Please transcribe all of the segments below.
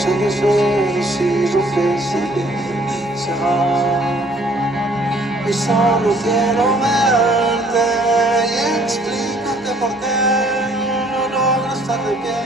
Chegue Jesús yo pensé Señor y solo quiero verte y explícate por qué no logro estar de pie.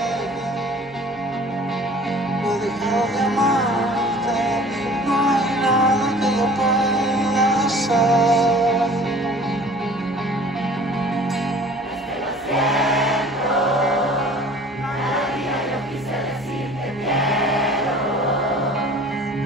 Me dejó de amar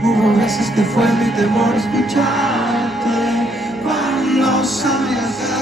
Hubo veces que fue mi temor escucharte cuando sabía que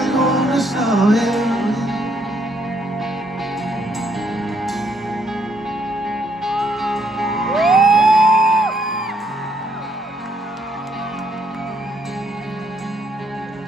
algo no estaba bien.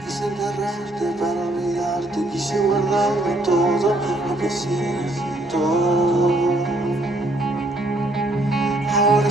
Quise enterrarte para olvidarte, quise guardarme todo lo que siento.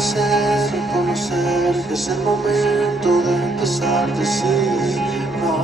Ahora sé reconocer que es el momento de empezar decir no.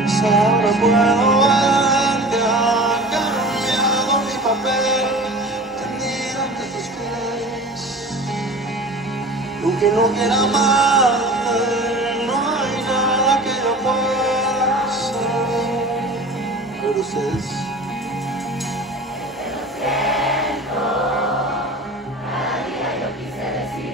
Pues ahora puedo ver que ha cambiado mi papel, tendido ante tus pies. Aunque no quiera amarte, no hay nada que yo pueda hacer. Pero ustedes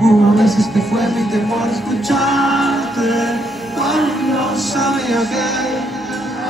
Hubo veces que fue mi temor escucharte cuando sabía que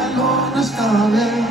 algo no estaba bien.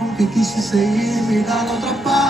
Aunque quise seguir mirando otra parte,